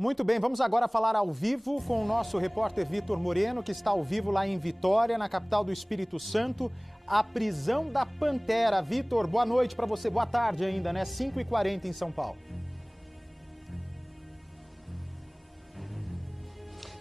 Muito bem, vamos agora falar ao vivo com o nosso repórter Vitor Moreno, que está ao vivo lá em Vitória, na capital do Espírito Santo. A prisão da Pantera. Vitor, boa noite para você, boa tarde ainda, né? 5h40 em São Paulo.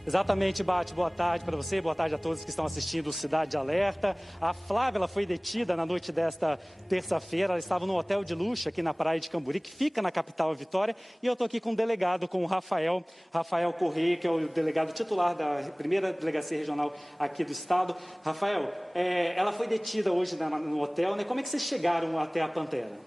Exatamente, Bate. Boa tarde para você, boa tarde a todos que estão assistindo Cidade Alerta. A Flávia ela foi detida na noite desta terça-feira. Ela estava no hotel de luxo aqui na praia de Camburi, que fica na capital Vitória. E eu estou aqui com o delegado, com o Rafael, Rafael Correia, que é o delegado titular da primeira delegacia regional aqui do estado. Rafael, é, ela foi detida hoje no hotel, né? Como é que vocês chegaram até a Pantera?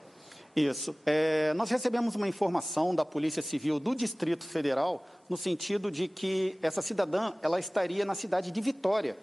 Isso. É, nós recebemos uma informação da Polícia Civil do Distrito Federal no sentido de que essa cidadã ela estaria na cidade de Vitória,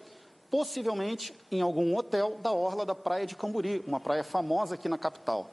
possivelmente em algum hotel da orla da praia de Camburi, uma praia famosa aqui na capital.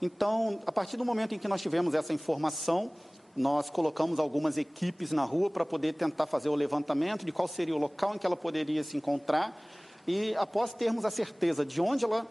Então, a partir do momento em que nós tivemos essa informação, nós colocamos algumas equipes na rua para poder tentar fazer o levantamento de qual seria o local em que ela poderia se encontrar. E após termos a certeza de onde ela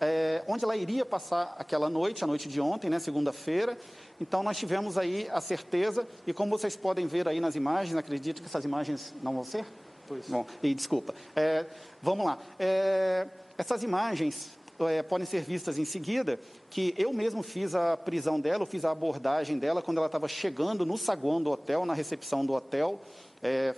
é, onde ela iria passar aquela noite, a noite de ontem, né, segunda-feira. Então, nós tivemos aí a certeza, e como vocês podem ver aí nas imagens, acredito que essas imagens não vão ser? Pois. Bom, e desculpa. É, vamos lá. É, essas imagens é, podem ser vistas em seguida, que eu mesmo fiz a prisão dela, eu fiz a abordagem dela quando ela estava chegando no saguão do hotel, na recepção do hotel. É,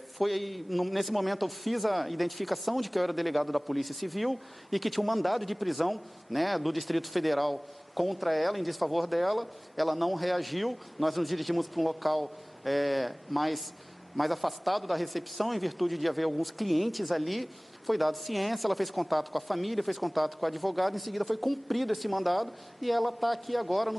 foi aí, nesse momento eu fiz a identificação de que eu era delegado da Polícia Civil e que tinha um mandado de prisão né, do Distrito Federal contra ela, em desfavor dela. Ela não reagiu, nós nos dirigimos para um local é, mais, mais afastado da recepção, em virtude de haver alguns clientes ali. Foi dado ciência, ela fez contato com a família, fez contato com o advogado, em seguida foi cumprido esse mandado e ela está aqui agora no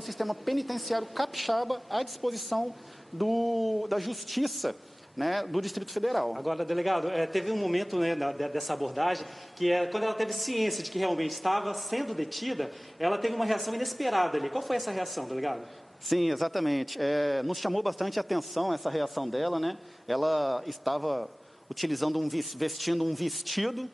sistema penitenciário capixaba à disposição do, da Justiça né, do Distrito Federal. Agora, delegado, é, teve um momento né, da, dessa abordagem que é quando ela teve ciência de que realmente estava sendo detida, ela teve uma reação inesperada ali. Qual foi essa reação, delegado? Sim, exatamente. É, nos chamou bastante atenção essa reação dela, né? Ela estava utilizando um vestindo um vestido,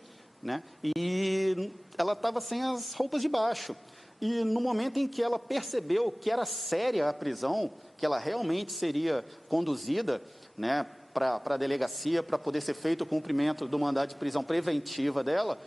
né? E ela estava sem as roupas de baixo. E no momento em que ela percebeu que era séria a prisão, que ela realmente seria conduzida, né, para a delegacia para poder ser feito o cumprimento do mandado de prisão preventiva dela,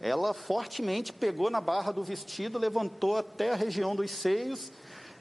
ela fortemente pegou na barra do vestido, levantou até a região dos seios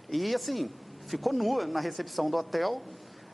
e, assim, ficou nua na recepção do hotel.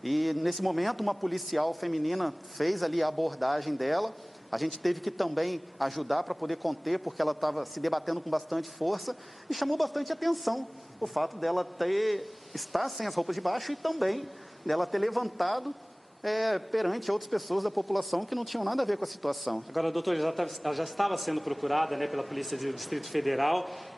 E, nesse momento, uma policial feminina fez ali a abordagem dela. A gente teve que também ajudar para poder conter, porque ela estava se debatendo com bastante força e chamou bastante atenção o fato dela ter estar sem as roupas de baixo e também dela ter levantado é, perante outras pessoas da população que não tinham nada a ver com a situação. Agora, doutor, ela, ela já estava sendo procurada né, pela Polícia do Distrito Federal.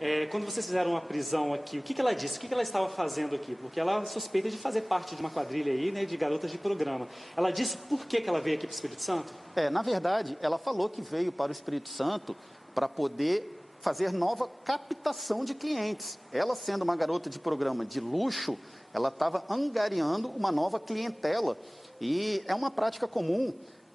É, quando vocês fizeram uma prisão aqui, o que, que ela disse? O que, que ela estava fazendo aqui? Porque ela suspeita de fazer parte de uma quadrilha aí, né, de garotas de programa. Ela disse por que, que ela veio aqui para o Espírito Santo? É, na verdade, ela falou que veio para o Espírito Santo para poder fazer nova captação de clientes. Ela sendo uma garota de programa de luxo, ela estava angariando uma nova clientela e é uma prática comum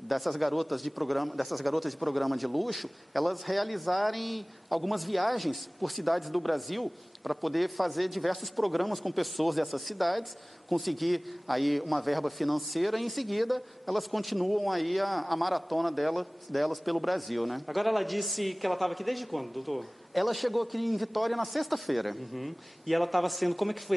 dessas garotas de programa, dessas garotas de programa de luxo, elas realizarem algumas viagens por cidades do Brasil para poder fazer diversos programas com pessoas dessas cidades, conseguir aí uma verba financeira e em seguida elas continuam aí a, a maratona dela, delas pelo Brasil, né? Agora ela disse que ela estava aqui desde quando, doutor? Ela chegou aqui em Vitória na sexta-feira. Uhum. E ela estava sendo. Como é que foi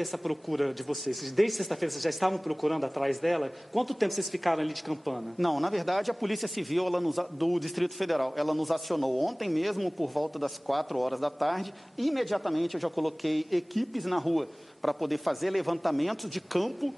essa procura de vocês? Desde sexta-feira vocês já estavam procurando atrás dela? Quanto tempo vocês ficaram ali de campana? Não, na verdade, a Polícia Civil nos, do Distrito Federal ela nos acionou ontem mesmo, por volta das quatro horas da tarde. E imediatamente eu já coloquei equipes na rua para poder fazer levantamentos de campo.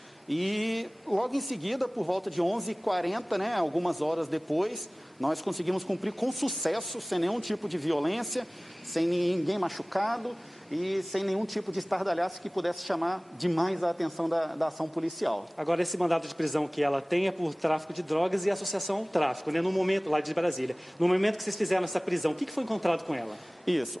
E logo em seguida, por volta de 11h40, né, algumas horas depois, nós conseguimos cumprir com sucesso, sem nenhum tipo de violência sem ninguém machucado e sem nenhum tipo de estardalhaço que pudesse chamar demais a atenção da, da, ação policial. Agora, esse mandado de prisão que ela tem é por tráfico de drogas e associação ao tráfico, né? no momento, lá de Brasília. No momento que vocês fizeram essa prisão, o que, que foi encontrado com ela? Isso.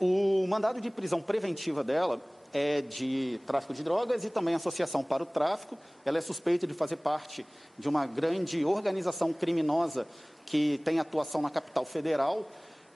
O mandado de prisão preventiva dela é de tráfico de drogas e também associação para o tráfico. Ela é suspeita de fazer parte de uma grande organização criminosa que tem atuação na capital federal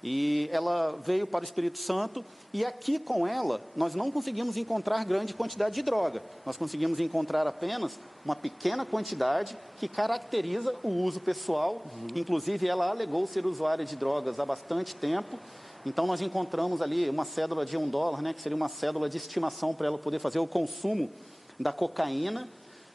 E ela veio para o Espírito Santo e aqui com ela nós não conseguimos encontrar grande quantidade de droga. Nós conseguimos encontrar apenas uma pequena quantidade que caracteriza o uso pessoal. Uhum. Inclusive, ela alegou ser usuária de drogas há bastante tempo. Então, nós encontramos ali uma cédula de um dólar, né, que seria uma cédula de estimação para ela poder fazer o consumo da cocaína.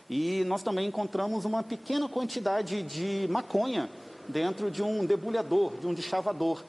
E nós também encontramos uma pequena quantidade de maconha dentro de um debulhador, de um deschavador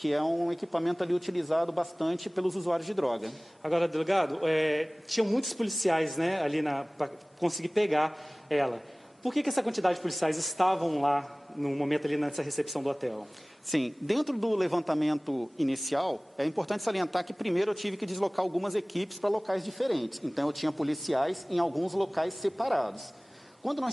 que é um equipamento ali utilizado bastante pelos usuários de droga. Agora, delegado, é, tinham muitos policiais né, ali para conseguir pegar ela. Por que, que essa quantidade de policiais estavam lá no momento ali nessa recepção do hotel? Sim, dentro do levantamento inicial, é importante salientar que primeiro eu tive que deslocar algumas equipes para locais diferentes. Então eu tinha policiais em alguns locais separados. Quando nós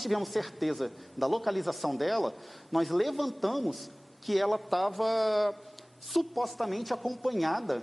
tivemos certeza da localização dela, nós levantamos que ela estava supostamente acompanhada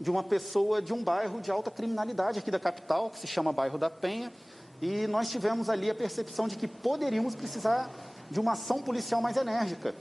de uma pessoa de um bairro de alta criminalidade aqui da capital, que se chama Bairro da Penha, e nós tivemos ali a percepção de que poderíamos precisar de uma ação policial mais enérgica.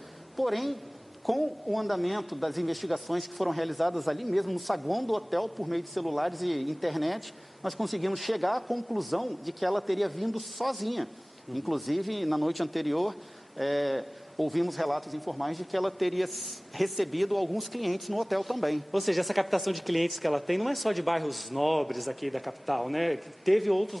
Porém, com o andamento das investigações que foram realizadas ali mesmo no saguão do hotel por meio de celulares e internet, nós conseguimos chegar à conclusão de que ela teria vindo sozinha. Inclusive, na noite anterior, é, ouvimos relatos informais de que ela teria recebido alguns clientes no hotel também. Ou seja, essa captação de clientes que ela tem não é só de bairros nobres aqui da capital, né? Teve outros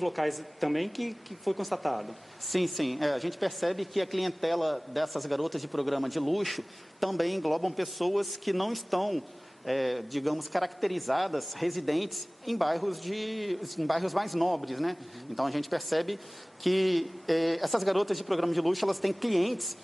locais também que, que foi constatado. Sim, sim. É, a gente percebe que a clientela dessas garotas de programa de luxo também englobam pessoas que não estão é, digamos, caracterizadas, residentes em bairros, de, em bairros mais nobres, né? Uhum. Então, a gente percebe que é, essas garotas de programa de luxo, elas têm clientes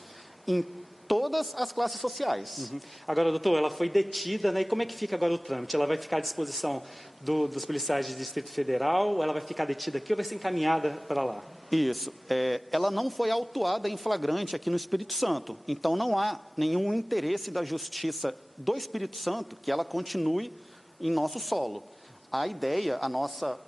em todas as classes sociais. Uhum. Agora, doutor, ela foi detida, né? E como é que fica agora o trâmite? Ela vai ficar à disposição do, dos policiais do Distrito Federal? Ela vai ficar detida aqui ou vai ser encaminhada para lá? Isso. É, ela não foi autuada em flagrante aqui no Espírito Santo. Então, não há nenhum interesse da Justiça do Espírito Santo que ela continue em nosso solo. A ideia, a nossa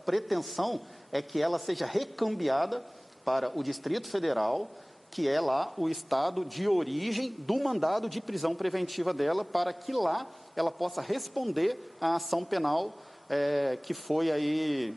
pretensão é que ela seja recambiada para o Distrito Federal que é lá o estado de origem do mandado de prisão preventiva dela, para que lá ela possa responder à ação penal é, que foi aí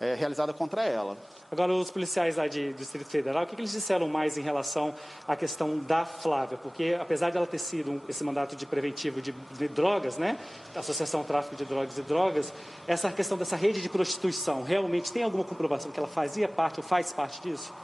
é, realizada contra ela. Agora, os policiais lá de, do Distrito Federal, o que, que, eles disseram mais em relação à questão da Flávia? Porque, apesar de ela ter sido um, esse mandato de preventivo de, de, drogas, né? Associação Tráfico de Drogas e Drogas, essa questão dessa rede de prostituição, realmente tem alguma comprovação que ela fazia parte ou faz parte disso?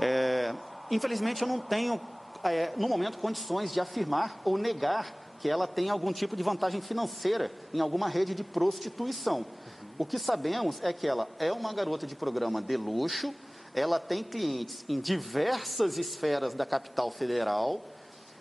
É, infelizmente, eu não tenho, é, no momento, condições de afirmar ou negar que ela tem algum tipo de vantagem financeira em alguma rede de prostituição. O que sabemos é que ela é uma garota de programa de luxo, ela tem clientes em diversas esferas da capital federal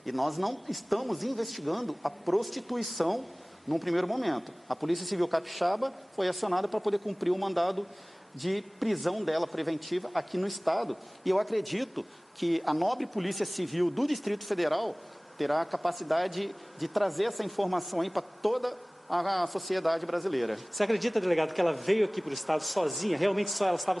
e nós não estamos investigando a prostituição num primeiro momento. A Polícia Civil Capixaba foi acionada para poder cumprir o mandado de prisão dela preventiva aqui no Estado. E eu acredito que a nobre Polícia Civil do Distrito Federal terá a capacidade de trazer essa informação aí para toda a sociedade brasileira. Você acredita, delegado, que ela veio aqui para o Estado sozinha? Realmente só ela estava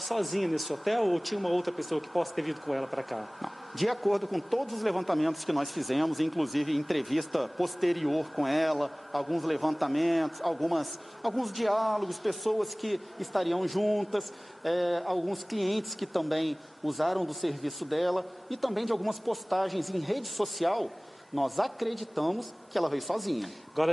sozinha nesse hotel ou tinha uma outra pessoa que possa ter vindo com ela para cá? Não. De acordo com todos os levantamentos que nós fizemos, inclusive entrevista posterior com ela, alguns levantamentos, algumas, alguns diálogos, pessoas que estariam juntas, é, alguns clientes que também usaram do serviço dela e também de algumas postagens em rede social nós acreditamos que ela veio sozinha. Agora,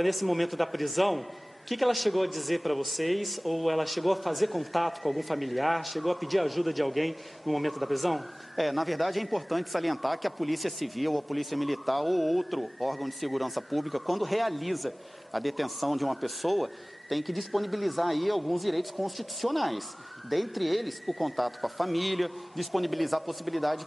nesse momento da prisão, o que, que ela chegou a dizer para vocês? Ou ela chegou a fazer contato com algum familiar? Chegou a pedir ajuda de alguém no momento da prisão? É, na verdade, é importante salientar que a Polícia Civil, a Polícia Militar ou outro órgão de segurança pública, quando realiza a detenção de uma pessoa, tem que disponibilizar aí alguns direitos constitucionais. Dentre eles, o contato com a família, disponibilizar a possibilidade de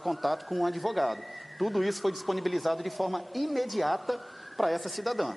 contato com um advogado. Tudo isso foi disponibilizado de forma imediata para essa cidadã.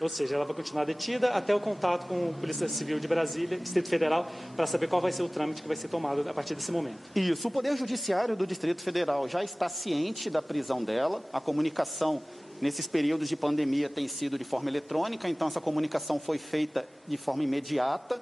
Ou seja, ela vai continuar detida até o contato com a Polícia Civil de Brasília, Distrito Federal, para saber qual vai ser o trâmite que vai ser tomado a partir desse momento. Isso. O Poder Judiciário do Distrito Federal já está ciente da prisão dela. A comunicação nesses períodos de pandemia tem sido de forma eletrônica, então essa comunicação foi feita de forma imediata.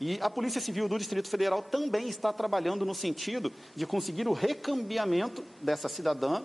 E a Polícia Civil do Distrito Federal também está trabalhando no sentido de conseguir o recambiamento dessa cidadã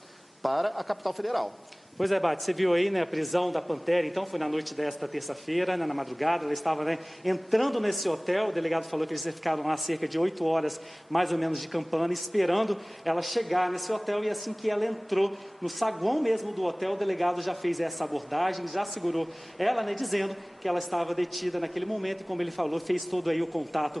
para a capital federal. Pois é, Bate, você viu aí né, a prisão da Pantera, então foi na noite desta terça-feira, né, na madrugada, ela estava né, entrando nesse hotel, o delegado falou que eles ficaram lá cerca de oito horas, mais ou menos, de campana, esperando ela chegar nesse hotel, e assim que ela entrou no saguão mesmo do hotel, o delegado já fez essa abordagem, já segurou ela, né, dizendo que ela estava detida naquele momento, e como ele falou, fez todo aí o contato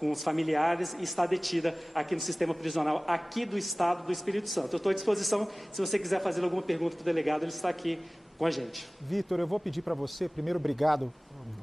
com os familiares e está detida aqui no sistema prisional, aqui do estado do Espírito Santo. Eu estou à disposição, se você quiser fazer alguma pergunta para o delegado, ele está aqui com a gente. Vitor, eu vou pedir para você, primeiro, obrigado.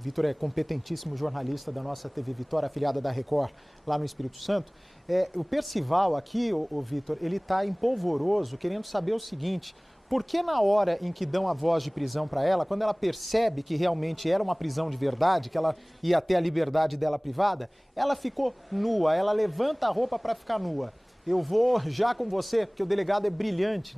Vitor é competentíssimo jornalista da nossa TV Vitória, afiliada da Record, lá no Espírito Santo. É, o Percival aqui, o, o Vitor, ele está empolvoroso, querendo saber o seguinte: por que na hora em que dão a voz de prisão para ela, quando ela percebe que realmente era uma prisão de verdade, que ela ia ter a liberdade dela privada, ela ficou nua, ela levanta a roupa para ficar nua. Eu vou já com você, porque o delegado é brilhante,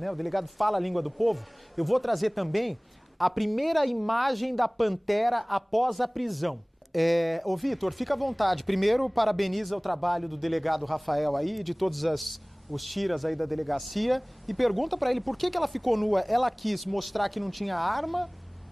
né? O delegado fala a língua do povo. Eu vou trazer também a primeira imagem da Pantera após a prisão. É, ô Vitor, fica à vontade. Primeiro, parabeniza o trabalho do delegado Rafael aí, de todos as, os tiras aí da delegacia, e pergunta para ele por que, que ela ficou nua. Ela quis mostrar que não tinha arma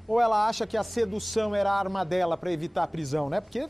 ou ela acha que a sedução era a arma dela para evitar a prisão, né? Porque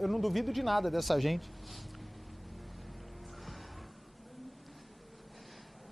eu não duvido de nada dessa gente.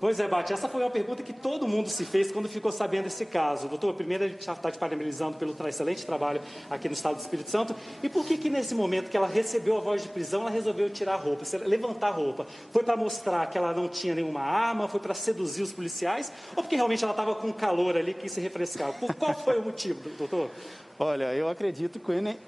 Pois é, Bate, essa foi uma pergunta que todo mundo se fez quando ficou sabendo desse caso. Doutor, primeiro a gente já está te parabenizando pelo excelente trabalho aqui no Estado do Espírito Santo. E por que que nesse momento que ela recebeu a voz de prisão, ela resolveu tirar a roupa, levantar a roupa? Foi para mostrar que ela não tinha nenhuma arma? Foi para seduzir os policiais? Ou porque realmente ela estava com calor ali que se refrescar? Por qual foi o motivo, doutor? Olha, eu acredito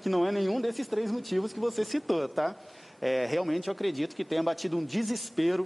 que não é nenhum desses três motivos que você citou, tá? É, realmente eu acredito que tenha batido um desespero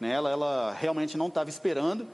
nela, ela realmente não estava esperando.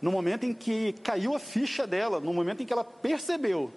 No momento em que caiu a ficha dela, no momento em que ela percebeu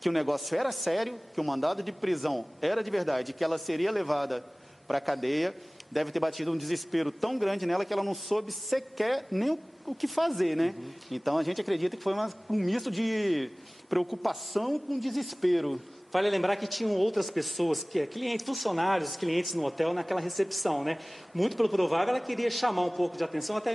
que o negócio era sério, que o mandado de prisão era de verdade, que ela seria levada para a cadeia, deve ter batido um desespero tão grande nela que ela não soube sequer nem o, o que fazer, né? Uhum. Então a gente acredita que foi uma, um misto de preocupação com desespero. Vale lembrar que tinham outras pessoas, que é clientes, funcionários, clientes no hotel naquela recepção, né? Muito pelo provável, ela queria chamar um pouco de atenção, até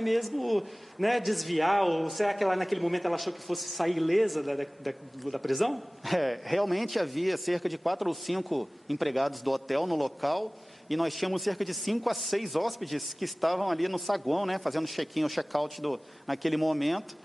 mesmo né, desviar, ou será que ela naquele momento ela achou que fosse sair ilesa da, da, da, prisão? É, realmente havia cerca de quatro ou cinco empregados do hotel no local, e nós tínhamos cerca de cinco a seis hóspedes que estavam ali no saguão, né, fazendo check-in ou check-out naquele momento.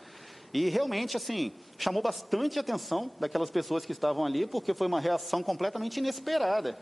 E realmente, assim, chamou bastante atenção daquelas pessoas que estavam ali, porque foi uma reação completamente inesperada.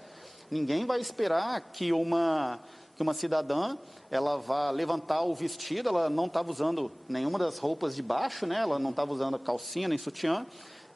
Ninguém vai esperar que uma, que uma cidadã ela vá levantar o vestido, ela não estava usando nenhuma das roupas de baixo, né? ela não estava usando calcinha nem sutiã.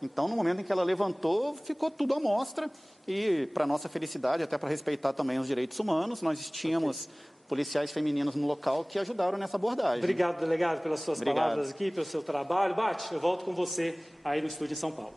Então, no momento em que ela levantou, ficou tudo à mostra. E, para nossa felicidade, até para respeitar também os direitos humanos, nós tínhamos policiais femininos no local que ajudaram nessa abordagem. Obrigado, delegado, pelas suas Obrigado. palavras aqui, pelo seu trabalho. Bate, eu volto com você aí no estúdio em São Paulo.